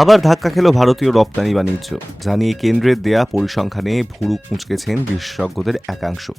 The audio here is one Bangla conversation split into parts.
আবার ধাক্কা খেল ভারতীয় রপ্তানি বাণিজ্য। জানিয়ে কেন্দ্রের দেয়া পরিসংখ্যানে ভুরু কুঁচকেছেন বিশেষজ্ঞদের একাংশ।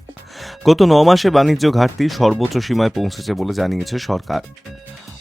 গত ন মাসে বাণিজ্য ঘাটতি সর্বোচ্চ সীমায় পৌঁছেছে বলে জানিয়েছে সরকার।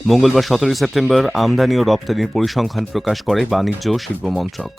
মঙ্গলবার সতেরোই সেপ্টেম্বর আমদানি ও রপ্তানির পরিসংখ্যান প্রকাশ করে বাণিজ্য শিল্প মন্ত্রক।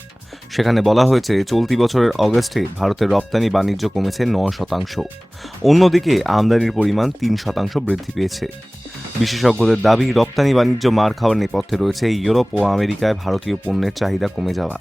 সেখানে বলা হয়েছে, চলতি বছরের অগস্টে ভারতের রপ্তানি বাণিজ্য কমেছে ন শতাংশ। অন্যদিকে আমদানির পরিমাণ তিন শতাংশ বৃদ্ধি পেয়েছে। বিশেষজ্ঞদের দাবি, রপ্তানি বাণিজ্য মার খাওয়ার নেপথ্যে রয়েছে ইউরোপ ও আমেরিকায় ভারতীয় পণ্যের চাহিদা কমে যাওয়া।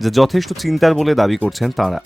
যা যথেষ্ট চিন্তার বলে দাবি করছেন তাঁরা।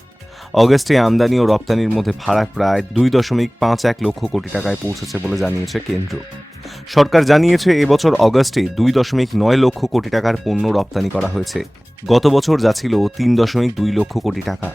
অগস্টে আমদানি ও রপ্তানির মধ্যে ফারাক প্রায় দুই দশমিক পাঁচ এক লক্ষ কোটি টাকায় পৌঁছেছে বলে জানিয়েছে কেন্দ্র। সরকার জানিয়েছে, এবছর অগস্টে দুই দশমিক নয় লক্ষ কোটি টাকার পণ্য রপ্তানি করা হয়েছে। গত বছর যা ছিল তিন দশমিক দুই লক্ষ কোটি টাকা।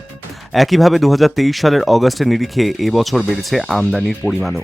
একইভাবে দু হাজার তেইশ সালের অগস্টের নিরিখে এবছর বেড়েছে আমদানির পরিমাণও।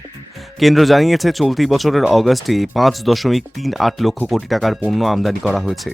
কেন্দ্র জানিয়েছে, চলতি বছরের অগস্টে পাঁচ দশমিক তিন আট লক্ষ কোটি টাকার পণ্য আমদানি করা হয়েছে।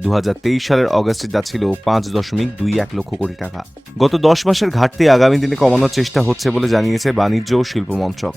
দুহাজার তেইশ সালের অগস্টে যা ছিল পাঁচ দশমিক দুই এক লক্ষ কোটি টাকা। গত দশ মাসের ঘাটতি আগামী দিনে কমানোর চেষ্টা হচ্ছে বলে জানিয়েছে বাণিজ্য ও শিল্প মন্ত্রক।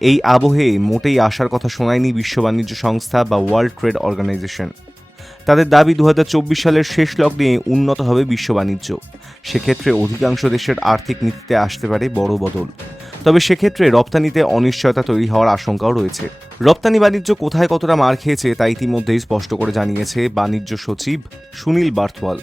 এই আবহে মোটেই আসার কথা শোনায়নি বিশ্ব বাণিজ্য সংস্থা বা ওয়ার্ল্ড ট্রেড অর্গানাইজেশন। তাদের দাবি দু হাজার চব্বিশ সালের শেষ লগ্নে উন্নত হবে বিশ্ব বাণিজ্য। সেক্ষেত্রে অধিকাংশ দেশের আর্থিক নীতিতে আসতে পারে বড় বদল। তবে সেক্ষেত্রে রপ্তানিতে অনিশ্চয়তা তৈরি হওয়ার আশঙ্কাও রয়েছে। রপ্তানি বাণিজ্য কোথায় কতটা মার খেয়েছে তা ইতিমধ্যেই স্পষ্ট করে জানিয়েছে বাণিজ্য সচিব সুনীল বার্থওয়াল।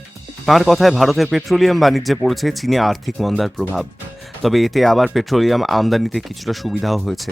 তাঁর কথায় ভারতের পেট্রোলিয়াম বাণিজ্যে পড়েছে চীনে আর্থিক মন্দার প্রভাব। তবে এতে আবার পেট্রোলিয়াম আমদানিতে কিছুটা সুবিধাও হয়েছে।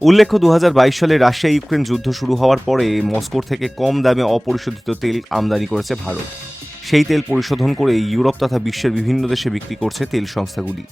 উল্লেখ্য দু হাজার বাইশ সালে রাশিয়া ইউক্রেন যুদ্ধ শুরু হওয়ার পরে মস্কোর থেকে কম দামে অপরিশোধিত তেল আমদানি করেছে ভারত। সেই তেল পরিশোধন করে ইউরোপ তথা বিশ্বের বিভিন্ন দেশে বিক্রি করছে তেল সংস্থাগুলি।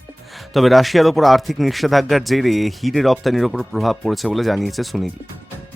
তবে রাশিয়ার ওপর আর্থিক নিষেধাজ্ঞার জেরে হিরে রপ্তানির ওপর প্রভাব পড়েছে বলে জানিয়েছে সুনীল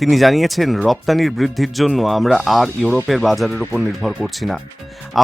তিনি জানিয়েছেন, রপ্তানির বৃদ্ধির জন্য আমরা আর ইউরোপের বাজারের ওপর নির্ভর করছি না।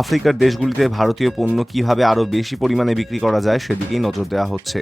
আফ্রিকার দেশগুলিতে ভারতীয় পণ্য কীভাবে আরও বেশি পরিমাণে বিক্রি করা যায় সেদিকেই নজর দেওয়া হচ্ছে।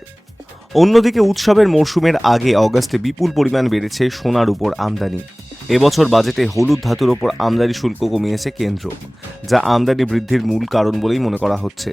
অন্যদিকে উৎসবের মরশুমের আগে অগাস্টে বিপুল পরিমাণ বেড়েছে সোনার উপর আমদানি। এবছর বাজেটে হলুদ ধাতুর ওপর আমদানি শুল্ক কমিয়েছে কেন্দ্র, যা আমদানি বৃদ্ধির মূল কারণ বলেই মনে করা হচ্ছে।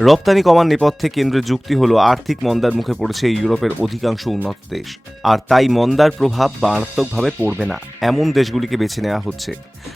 রপ্তানি কমার নেপথ্যে কেন্দ্রের যুক্তি হলো, আর্থিক মন্দার মুখে পড়েছে ইউরোপের অধিকাংশ উন্নত দেশ। আর তাই মন্দার প্রভাব মারাত্মকভাবে পড়বে না, এমন দেশগুলিকে বেছে নেওয়া হচ্ছে।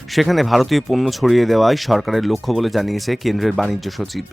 সেখানে ভারতীয় পণ্য ছড়িয়ে দেওয়াই সরকারের লক্ষ্য বলে জানিয়েছে কেন্দ্রের বাণিজ্য সচিব।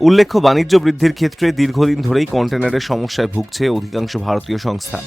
উল্লেখ্য, বাণিজ্য বৃদ্ধির ক্ষেত্রে দীর্ঘদিন ধরেই কন্টেনারের সমস্যায় ভুগছে অধিকাংশ ভারতীয় সংস্থা,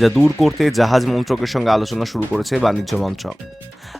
যা দূর করতে জাহাজ মন্ত্রকের সঙ্গে আলোচনা শুরু করেছে বাণিজ্য মন্ত্রক।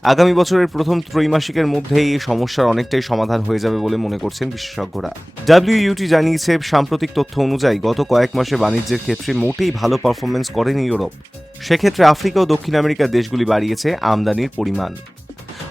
আগামী বছরের প্রথম ত্রৈমাসিকের মধ্যেই এই সমস্যার অনেকটাই সমাধান হয়ে যাবে বলে মনে করছেন বিশেষজ্ঞরা। ডাব্লিউইউটি জানিয়েছে, সাম্প্রতিক তথ্য অনুযায়ী গত কয়েক মাসে বাণিজ্যের ক্ষেত্রে মোটেই ভালো পারফরমেন্স করেনি ইউরোপ। সেক্ষেত্রে আফ্রিকা ও দক্ষিণ আমেরিকার দেশগুলি বাড়িয়েছে আমদানির পরিমাণ।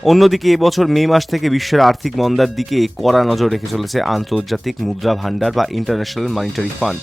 অন্যদিকে এবছর মে মাস থেকে বিশ্বের আর্থিক মন্দার দিকে কড়া নজর রেখে চলেছে আন্তর্জাতিক মুদ্রা ভান্ডার বা ইন্টারন্যাশনাল মনিটারি ফান্ড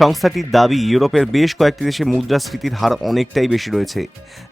সংস্থাটির দাবি, ইউরোপের বেশ কয়েকটি দেশে মুদ্রাস্ফীতির হার অনেকটাই বেশি রয়েছে,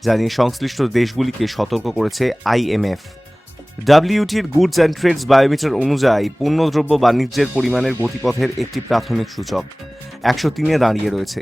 যা নিয়ে সংশ্লিষ্ট দেশগুলিকে সতর্ক করেছে আইএমএফ ডাব্লিউটির গুডস অ্যান্ড ট্রেডস বায়োমিটার অনুযায়ী, পণ্যদ্রব্য বাণিজ্যের পরিমাণের গতিপথের একটি প্রাথমিক সূচক, একশো তিনে দাঁড়িয়ে রয়েছে।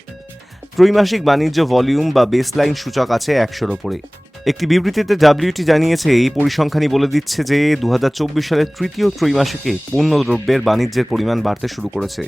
ত্রৈমাসিক বাণিজ্য ভলিউম বা বেসলাইন সূচক আছে একশোর ওপরে। একটি বিবৃতিতে ডাব্লিউটি জানিয়েছে, এই পরিসংখ্যানই বলে দিচ্ছে যে দু হাজার চব্বিশ সালের তৃতীয় ত্রৈমাসিকে পণ্যদ্রব্যের বাণিজ্যের পরিমাণ বাড়তে শুরু করেছে।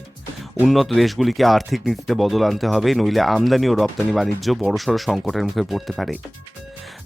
উন্নত দেশগুলিকে আর্থিক নীতিতে বদল আনতে হবে, নইলে আমদানি ও রপ্তানি বাণিজ্য বড়সড় সংকটের মুখে পড়তে পারে।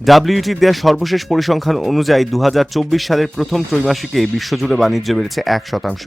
ডাব্লিউটির দেওয়া সর্বশেষ পরিসংখ্যান অনুযায়ী দু হাজার চব্বিশ সালের প্রথম ত্রৈমাসিকে বিশ্বজুড়ে বাণিজ্য বেড়েছে এক শতাংশ।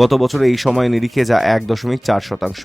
গত বছরে এই সময় নিরিখে যা এক দশমিক চার শতাংশ।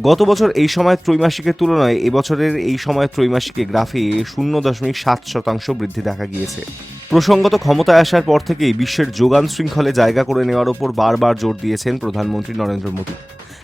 গত বছর এই সময় ত্রৈমাসিকের তুলনায় এবছরের এই সময় ত্রৈমাসিকে গ্রাফে শূন্য দশমিক সাত শতাংশ বৃদ্ধি দেখা গিয়েছে। প্রসঙ্গত ক্ষমতায় আসার পর থেকেই বিশ্বের যোগান শৃঙ্খলে জায়গা করে নেওয়ার ওপর বারবার জোর দিয়েছেন প্রধানমন্ত্রী নরেন্দ্র মোদী।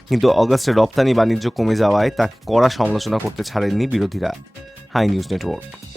কিন্তু অগাস্টে রপ্তানি বাণিজ্য কমে যাওয়ায় তাকে কড়া সমালোচনা করতে ছাড়েননি বিরোধীরা। Hi news network.